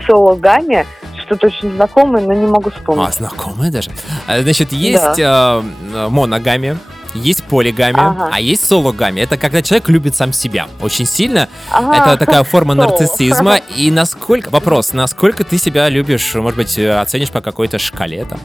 Сологами, что-то очень знакомое, но не могу вспомнить. А, знакомые даже. А, Значит, есть а, моногамия, есть полигамия, Ага. а есть сологамия. Это когда человек любит сам себя очень сильно. Ага, Это такая форма соло. нарциссизма. И насколько... Вопрос, насколько ты себя любишь, может быть, э, оценишь по какой-то шкале там?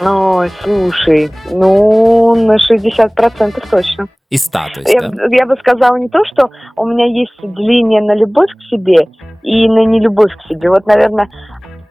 Ой, слушай, ну, на 60% точно. Из 100, то есть, Я, да? я бы сказала не то, что у меня есть деление на любовь к себе и на нелюбовь к себе. Вот, наверное,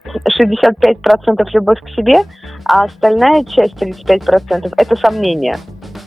65% любовь к себе, а остальная часть, 35%, это сомнение.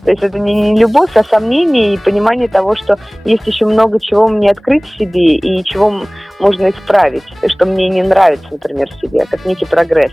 То есть это не, любовь, а сомнение и понимание того, что есть еще много чего мне открыть в себе и чего можно исправить, и что мне не нравится, например, в себе, как некий прогресс.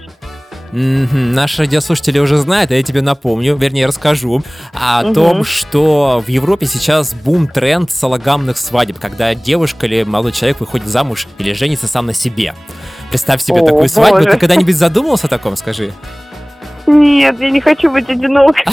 Мгм. Наши радиослушатели уже знают, а я тебе напомню, вернее расскажу о Мгм. том, что в Европе сейчас бум-тренд сологамных свадеб, когда девушка или молодой человек выходит замуж или женится сам на себе. Представь себе О, такую свадьбу. боже. Ты когда-нибудь задумывался о таком, скажи? Нет, я не хочу быть одинокой.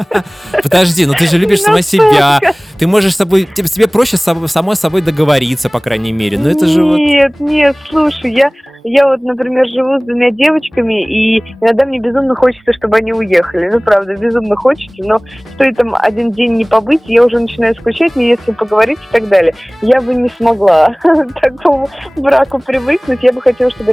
Подожди, ну ты же любишь сама себя. Ты можешь с собой, тебе, проще самой собой договориться, по крайней мере. Но это же вот... Нет, нет, слушай, я, я вот, например, живу с двумя девочками, и иногда мне безумно хочется, чтобы они уехали. Ну, правда, безумно хочется, но стоит там один день не побыть, я уже начинаю скучать, мне кем поговорить и так далее. Я бы не смогла к такому браку привыкнуть. Я бы хотела, чтобы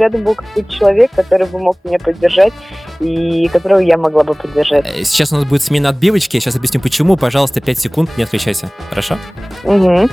рядом был какой-то человек, который бы мог меня поддержать, и которого я могла бы поддержать. Э, Сейчас у нас будет смена отбивочки, я сейчас объясню почему. Пожалуйста, 5 секунд, не отключайся. Хорошо? Угу.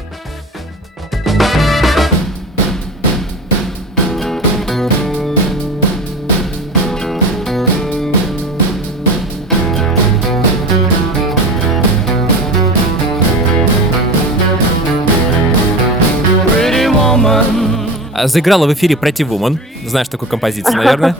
Заиграла в эфире Pretty Woman. Знаешь такую композицию, наверное?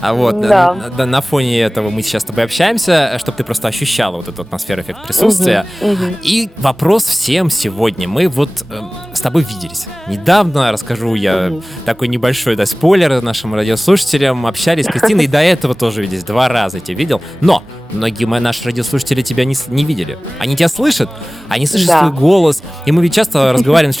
А вот, Да. на, на- на фоне этого мы сейчас с тобой общаемся, чтобы ты просто ощущала вот эту атмосферу, эффект присутствия. Мгм, мгм. И вопрос всем сегодня. Мы вот э, с тобой виделись. Недавно, расскажу я такой небольшой да, спойлер нашим радиослушателям. Общались с Кристиной, и до этого тоже виделись. Два раза тебя видел. Но многие мои наши радиослушатели тебя не, не видели. Они тебя слышат, они слышат Да. твой голос. И мы ведь часто разговариваем с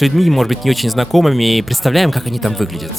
людьми, может быть, не очень знакомыми, и представляем, как они там выглядят.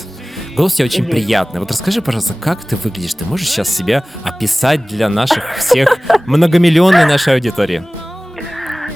Голос у тебя очень Мгм. приятный. Вот расскажи, пожалуйста, как ты выглядишь? Ты можешь сейчас себя описать для наших всех многомиллионной нашей аудитории?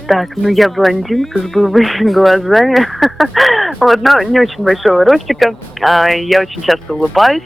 Так, ну я блондинка с голубыми глазами. Вот, но не очень большого ростика. А, Я очень часто улыбаюсь.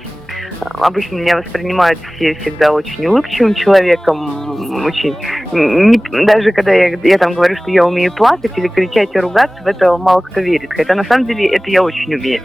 Обычно меня воспринимают все всегда очень улыбчивым человеком, очень не- даже когда я, я там говорю, что я умею плакать или кричать и ругаться, в это мало кто верит. Хотя на самом деле это я очень умею.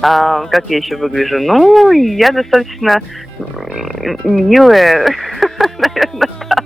А, как я еще выгляжу? Ну, я достаточно милая, наверное, так.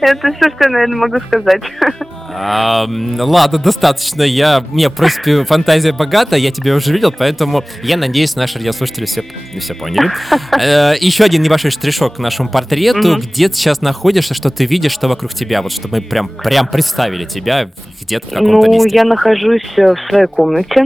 Это все, что я, наверное, могу сказать. А, ладно, достаточно. Я, меня, в принципе, фантазия богата, я тебя уже видел, поэтому я надеюсь, наши радиослушатели все, все поняли. Э, Еще один небольшой штришок к нашему портрету. Где ты сейчас находишься, что ты видишь, что вокруг тебя, вот чтобы мы прям, прям представили тебя где-то в каком-то Ну, месте. я нахожусь э, в своей комнате.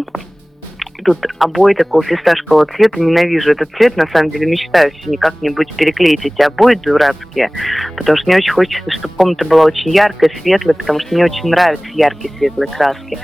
Тут обои такого фисташкового цвета. Ненавижу этот цвет. На самом деле мечтаю все никак-нибудь переклеить эти обои дурацкие. Потому что мне очень хочется, чтобы комната была очень яркая, светлая, потому что мне очень нравятся яркие светлые краски.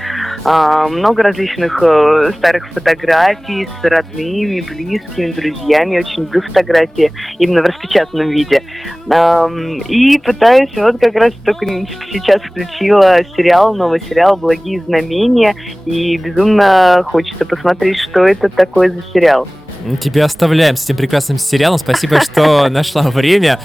А, много различных э, старых фотографий с родными, близкими, друзьями. Очень люблю фотографии именно в распечатанном виде. Ам, И пытаюсь, вот как раз только сейчас включила сериал, новый сериал «Благие знамения», и безумно хочется посмотреть, что это такое за сериал. Ну, Тебя оставляем с этим прекрасным сериалом. Спасибо, что нашла время.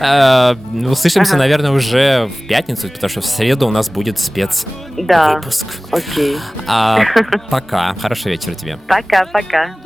Э, Услышимся, наверное, уже в пятницу, потому что в среду у нас будет спец Да, выпуск. окей. А пока. Хорошего вечера тебе. Пока-пока.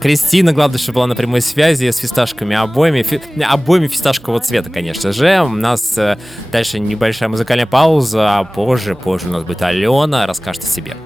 Кристина Гладышева была на прямой связи с фисташками обоими, фи- обоими фисташкового цвета, конечно же. У нас э, дальше небольшая музыкальная пауза, а позже, позже у нас будет Алена, расскажет о себе.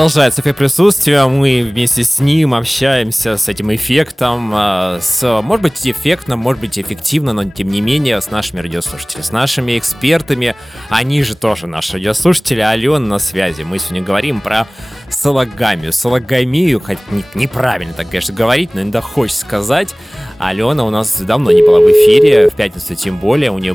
Продолжается эффект присутствия, мы вместе с ним общаемся с этим эффектом, а, с, может быть, эффектно, может быть, эффективно, но тем не менее с нашими радиослушателями, с нашими экспертами, они же тоже наши радиослушатели, Алена на связи. Мы сегодня говорим про сологамию. Сологамию, хоть не- неправильно так, конечно, говорить, но иногда хочется сказать. Алена у нас давно не была в эфире, в пятницу тем более, у нее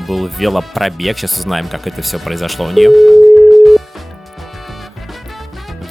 был велопробег, сейчас узнаем, как это все произошло у нее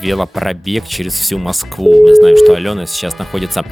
велопробег через всю Москву. Мы знаем, что Алена сейчас находится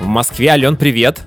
в Москве. Ален, привет.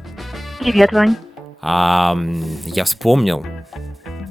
Привет, Вань. А, я вспомнил,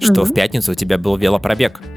что Мгм. в пятницу у тебя был велопробег.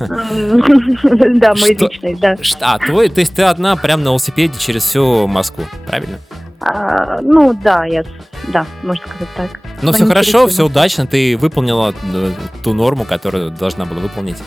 Да, мой личный, да. А, твой, то есть ты одна прям на велосипеде через всю Москву, правильно? А, Ну, да, я, да, можно сказать так. Ну, Но все не хорошо, все удачно, ты выполнила э, ту норму, которую должна была выполнить.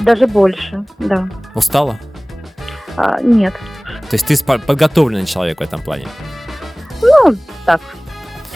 Даже больше, да. Устала? А, Нет. То есть ты подготовленный человек в этом плане. Ну, так,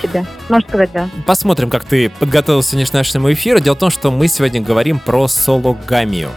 себе. Можно сказать, да. Посмотрим, как ты подготовился к нашему эфиру. Дело в том, что мы сегодня говорим про сологамию.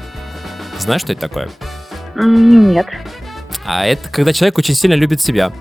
Знаешь, что это такое? Нет. А это когда человек очень сильно любит себя.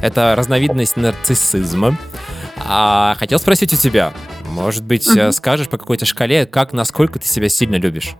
Это разновидность нарциссизма. А хотел спросить у тебя, может быть, Мгм. скажешь по какой-то шкале, как, насколько ты себя сильно любишь?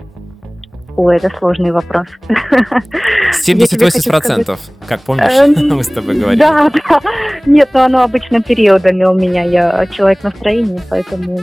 Ой, это сложный вопрос. Я тебе хочу 70-80%, как помнишь, Эм, мы с тобой говорили. Да, да. Нет, но оно обычно периодами у меня. Я человек настроения, поэтому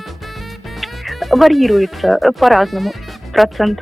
варьируется э, по-разному процент.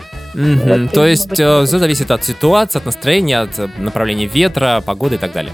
То есть быть, все зависит от ситуации, от настроения, от э, направления ветра, погоды и так далее.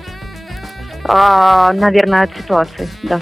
А, наверное, от ситуации, да.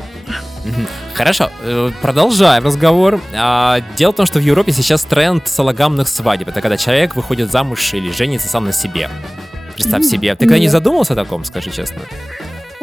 Хорошо, э, продолжаем разговор. А, Дело в том, что в Европе сейчас тренд сологамных свадеб. Это когда человек выходит замуж или женится сам на себе. Представь себе. Ты когда не задумывался о таком, скажи честно?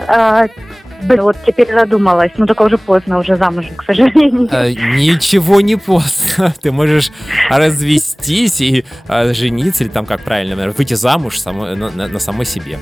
А, блин, вот теперь задумалась, но только уже поздно, уже замужем, к сожалению. Э, Ничего не поздно. Ты можешь развестись и э, жениться, или там, как правильно, выйти замуж само- на, на- на самой себе.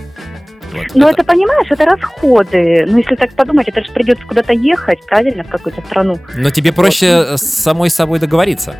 Вот. Но это, понимаешь, это расходы. Ну, если так подумать, это же придется куда-то ехать, правильно, в какую-то страну. Но тебе проще э, с самой собой договориться.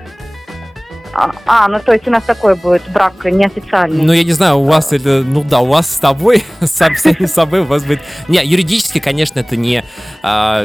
А, а, ну то есть у нас такой будет брак неофициальный. Ну, я не знаю, у вас это, ну да, у вас с тобой, сам самим собой, у вас будет... Не, юридически, конечно, это не а,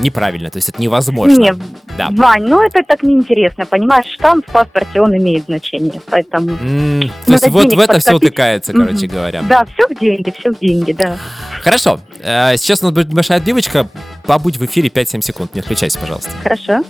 неправильно, то есть это невозможно. Не, Да. Вань, ну это так неинтересно, понимаешь, штамп в паспорте, он имеет значение, поэтому... М, То есть вот в это все подкопить. утыкается, Мгм. короче говоря. Да, все в деньги, все в деньги, да. Хорошо, э, сейчас у нас будет небольшая отбивочка, побудь в эфире 5-7 секунд, не отключайся, пожалуйста. Хорошо.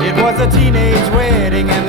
It was a teenage wedding and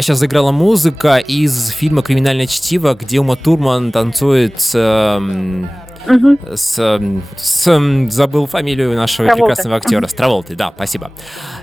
сейчас заиграла музыка из фильма «Криминальное чтиво», где Ума Турман танцует с... эм, Мгм. с, эм, с, эм, забыл фамилию нашего Траволта. прекрасного актера, с Траволтой, да, спасибо.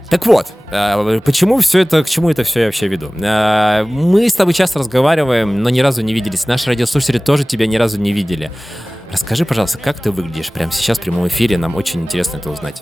Так вот, э, почему все это, к чему это все я вообще веду? Э, Мы с тобой часто разговариваем, но ни разу не виделись. Наши радиослушатели тоже тебя ни разу не видели. Расскажи, пожалуйста, как ты выглядишь прямо сейчас в прямом эфире, нам очень интересно это узнать.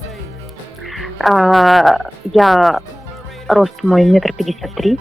А, я рост мой метр пятьдесят три.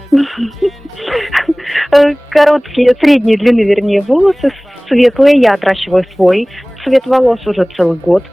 Э, Короткие, средней длины, вернее, волосы светлые. Я отращиваю свой цвет волос уже целый год.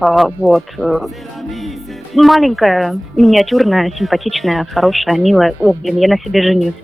А, Вот. э, Маленькая, миниатюрная, симпатичная, хорошая, милая. О, блин, я на себе женюсь.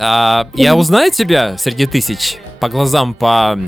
А, я узнаю тебя среди тысяч по глазам, по,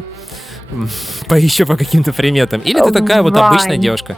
по еще по каким-то приметам? Или ты такая вот обычная девушка?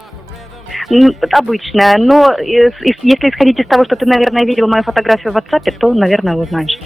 Обычная, но если исходить из того, что ты, наверное, видел мою фотографию в WhatsApp, то, наверное, узнаешь.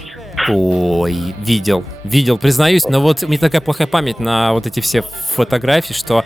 Ой, видел, видел, признаюсь, но вот у меня такая плохая память на вот эти все фотографии, что,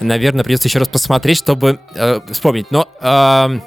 наверное, придется еще раз посмотреть, чтобы э, вспомнить. Но эм,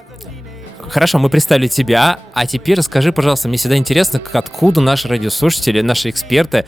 хорошо, мы представили тебя, а теперь расскажи, пожалуйста, мне всегда интересно, как, откуда наши радиослушатели, наши эксперты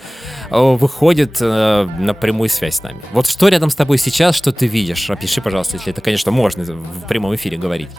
э, выходят э, на прямую связь с нами. Вот что рядом с тобой сейчас, что ты видишь? Опиши, пожалуйста, если это, конечно, можно в прямом эфире говорить.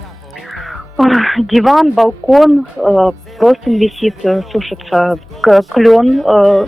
Ах, Диван, балкон, э, простынь висит, э, сушится клен э,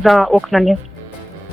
за окнами.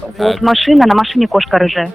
Вот А- машина, на машине кошка рыжая.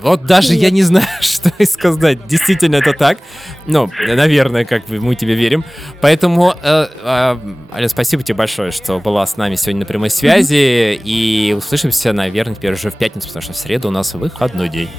Вот даже я не знаю, что и сказать. Действительно, это так. Ну, наверное, как мы тебе верим. Поэтому, э, э, Аля, спасибо тебе большое, что была с нами сегодня на прямой связи. И услышимся, наверное, теперь уже в пятницу, потому что в среду у нас выходной день.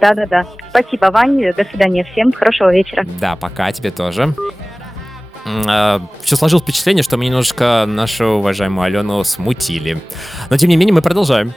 Да-да-да. Спасибо, Ваня. До свидания всем. Хорошего вечера. Да, пока тебе тоже. Все сложилось впечатление, что мы немножко нашу уважаемую Алену смутили. Но, тем не менее, мы продолжаем.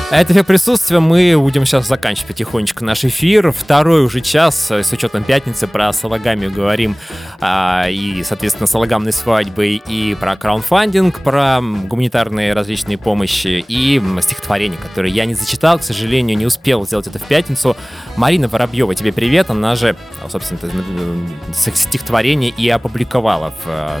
Это эффект присутствия. Мы будем сейчас заканчивать потихонечку наш эфир. Второй уже час, э, с учетом пятницы, про салагами говорим. а, и, соответственно, салагамной свадьбы, и про краундфандинг, про гуманитарные различные помощи, и стихотворение, которое я не зачитал, к сожалению, не успел сделать это в пятницу. Марина Воробьева, тебе привет. Она же, а, собственно, м, стихотворение и опубликовала в э,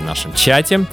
нашем чате.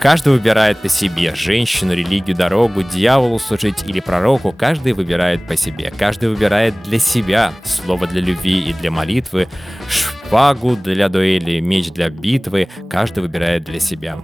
Каждый выбирает по себе женщину, религию, дорогу, дьяволу служить или пророку. Каждый выбирает по себе. Каждый выбирает для себя слово для любви и для молитвы, шпагу для дуэли, меч для битвы. Каждый выбирает для себя.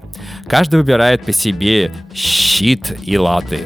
Каждый выбирает по себе щит и латы,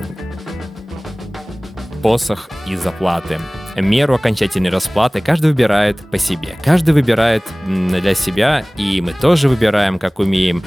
посох и заплаты. Меру окончательной расплаты каждый выбирает по себе. Каждый выбирает для себя, и мы тоже выбираем, как умеем.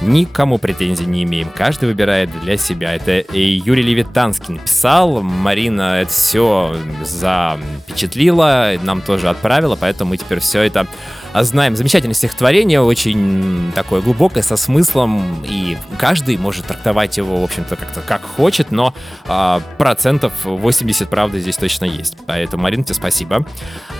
Никому претензий не имеем. Каждый выбирает для себя. Это и Юрий Левитанский написал. Марина это все запечатлила, нам тоже отправила, поэтому мы теперь все это знаем. Замечательное стихотворение, очень такое глубокое, со смыслом, и каждый может трактовать его, в общем-то, как-то как хочет, но а, процентов 80, правда, здесь точно есть. Поэтому, Марина, тебе спасибо.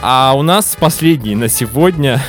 А у нас последний на сегодня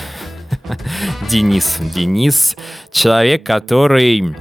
Денис. Денис человек, который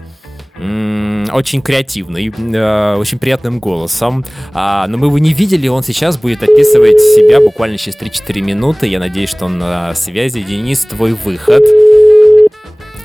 очень креативный, э, очень приятным голосом. А, но мы его не видели, он сейчас будет описывать себя буквально через 3-4 минуты. Я надеюсь, что он на связи. Денис, твой выход.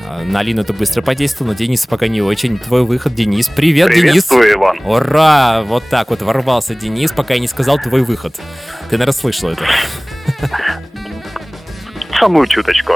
А, На Алину это быстро подействовал, но Денис пока не очень. Твой выход, Денис. Привет, Денис. Приветствую, Иван. Ура! Вот так вот ворвался Денис, пока я не сказал твой выход. Ты, наверное, слышал это. Самую чуточку.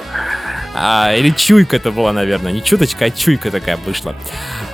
А, или чуйка это была, наверное. Не чуточка, а чуйка такая вышла.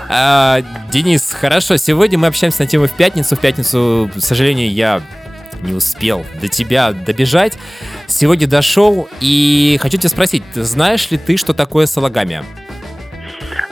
А, Денис, хорошо, сегодня мы общаемся на тему в пятницу. В пятницу, к сожалению, я не успел до тебя добежать. Сегодня дошел и хочу тебя спросить, знаешь ли ты, что такое салагамия?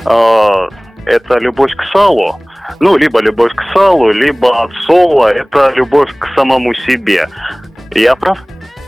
А, Это любовь к салу. Ну, либо любовь к салу, либо от сола. Это любовь к самому себе. Я прав?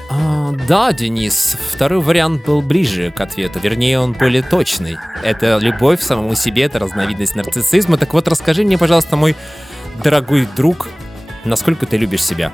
А, да, Денис, второй вариант был ближе к ответу, вернее, он более точный. Это любовь к самому себе, это разновидность нарциссизма. Так вот, расскажи мне, пожалуйста, мой дорогой друг, насколько ты любишь себя?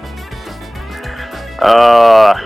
А,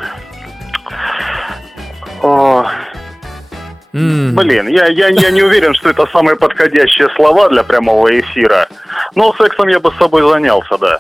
о, Блин, я, я, я не уверен, что это самые подходящие слова для прямого эфира. Но сексом я бы с собой занялся, да.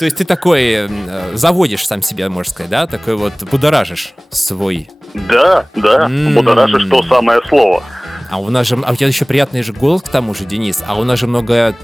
То есть ты такой э, заводишь сам себя, можно сказать, да? Такой вот будоражишь свой. Да, да, будоражишь то самое слово. А у нас же, а у тебя еще приятный же голос к тому же, Денис. А у нас же много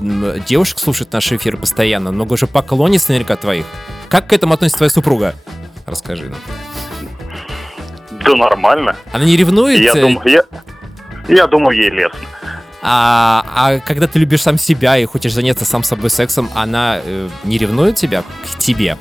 девушек слушает наши эфиры постоянно, много же поклонниц наверняка твоих. Как к этому относится твоя супруга? Расскажи нам. Да нормально. Она не ревнует? Я э, думаю, я, я думаю, ей лестно. А, а когда ты любишь сам себя и хочешь заняться сам собой сексом, она э, не ревнует тебя к тебе?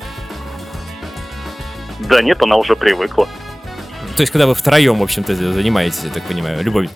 Да нет, она уже привыкла. То есть, когда вы втроем, в общем-то, занимаетесь, я так понимаю, любовью.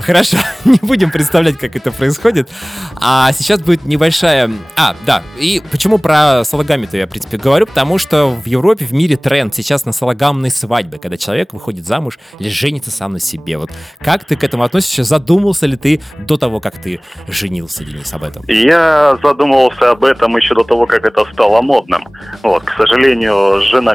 Хорошо, не будем представлять, как это происходит. А сейчас будет небольшая... А, да, и почему про салагами-то я, в принципе, говорю? Потому что в Европе, в мире тренд сейчас на салагамной свадьбы, когда человек выходит замуж или женится сам на себе. Вот как ты к этому относишься? Задумался ли ты до того, как ты женился, Денис, об этом? Я задумывался об этом еще до того, как это стало модным. Вот, к сожалению, жена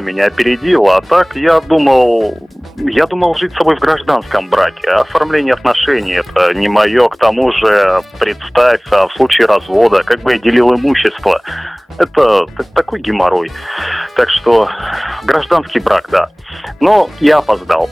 меня опередила, а так я думал, я думал жить с собой в гражданском браке. Оформление отношений это не мое. К тому же, представь, а в случае развода, как бы я делил имущество. Это т- такой геморрой. Так что гражданский брак, да. Но я опоздал.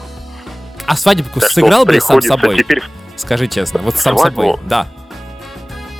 А свадебку Так сыграл бы сам собой? теперь- Скажи честно, вот сам Свадьбу? собой, да.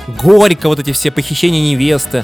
Горько, вот эти все похищения невесты.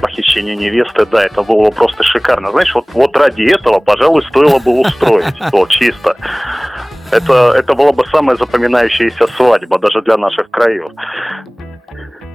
Похищение невесты, да, это было просто шикарно. Знаешь, вот, вот ради этого, пожалуй, стоило бы устроить. Вот, чисто. Это, это была бы самая запоминающаяся свадьба, даже для наших краев.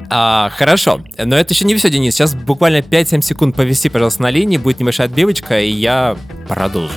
А, хорошо, но это еще не все, Денис. Сейчас буквально 5-7 секунд повиси, пожалуйста, на линии, будет небольшая отбивочка, и я продолжу.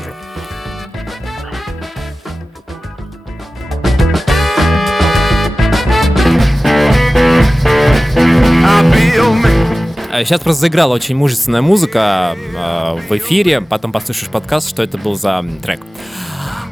Сейчас просто заиграла очень мужественная музыка э, в эфире, потом послушаешь подкаст, что это был за трек.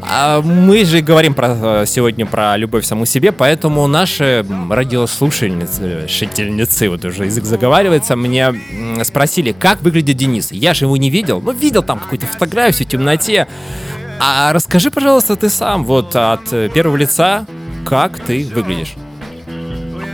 А мы же говорим про, э, сегодня про любовь саму себе, поэтому наши радиослушательницы, шительницы, вот уже язык заговаривается, мне спросили, как выглядит Денис. Я же его не видел, ну видел там какую-то фотографию в темноте. А расскажи, пожалуйста, ты сам, вот от э, первого лица, как ты выглядишь.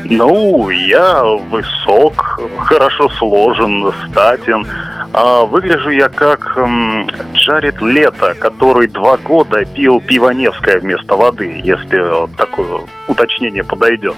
Ну, я высок, хорошо сложен, статен. А выгляжу я как м, Джаред Лето, который два года пил пиво Невское вместо воды, если такое уточнение подойдет.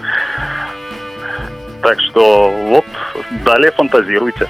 Так что вот, далее фантазируйте.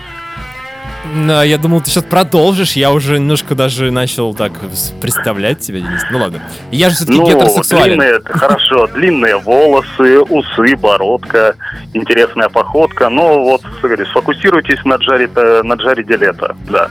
Ну, я думал, ты сейчас продолжишь. Я уже немножко даже начал так представлять тебя, Денис. Ну ладно. Я же все-таки Ну, гетеросексуален. длинные, хорошо, длинные волосы, усы, бородка, интересная походка. Ну, вот, говорю, сфокусируйтесь на Джареде, на Джареде Лето, да.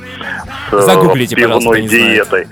С э, Загуглите, пожалуйста, пивной не знает.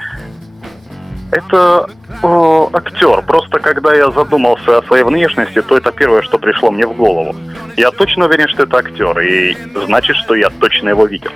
Это о, актер. Просто когда я задумался о своей внешности, то это первое, что пришло мне в голову. Я точно уверен, что это актер, и значит, что я точно его видел.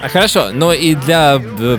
А, Хорошо, но и для э,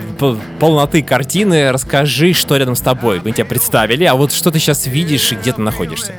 полноты картины расскажи, что рядом с тобой. Мы тебя представили, а вот что ты сейчас видишь и где ты находишься?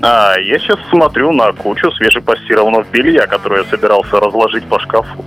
А, я сейчас смотрю на кучу свежепостированного белья, которое я собирался разложить по шкафу.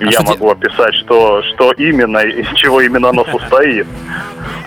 Я что те- могу описать, что, что именно, из чего именно оно состоит.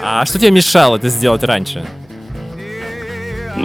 А что тебе мешало это сделать раньше?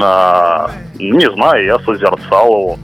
А, не знаю, я созерцал его.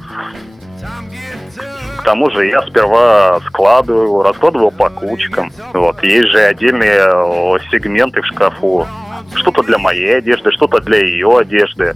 К тому же я сперва складываю раскладываю по кучкам. Вот, есть же отдельные о, сегменты в шкафу. Что-то для моей одежды, что-то для ее одежды.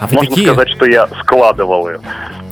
А вы Можно такие- сказать, что я складывал ее.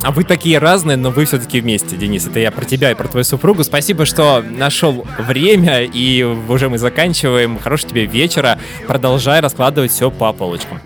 А вы такие разные, но вы все-таки вместе, Денис. Это я про тебя и про твою супругу. Спасибо, что нашел время, и уже мы заканчиваем. Хорошего тебе вечера. Продолжай раскладывать все по полочкам.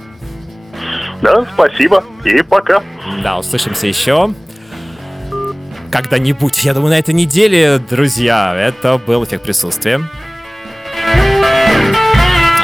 Да, спасибо. И пока. Да, услышимся еще. Когда-нибудь. Я думаю, на этой неделе, друзья, это был эффект присутствия.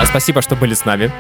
А Спасибо, что были с нами.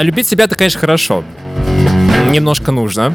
А любить себя это, конечно, хорошо. Немножко нужно.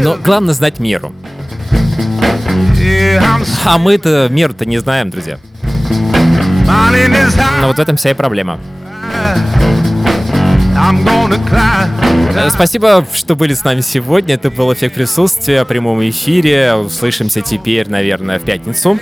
Но главное знать меру. А мы-то меру-то не знаем, друзья. Но вот в этом вся и проблема. Э, Спасибо, что были с нами сегодня. Это был эффект присутствия в прямом эфире. Услышимся теперь, наверное, в пятницу.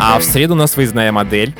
А в среду у нас выездная модель.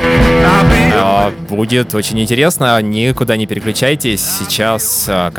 Э, Будет очень интересно. Никуда не переключайтесь. Сейчас э.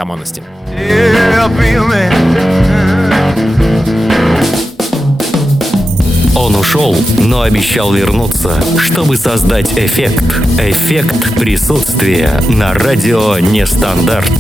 Он ушел, но обещал вернуться, чтобы создать эффект. Эффект присутствия на радио Нестандарт.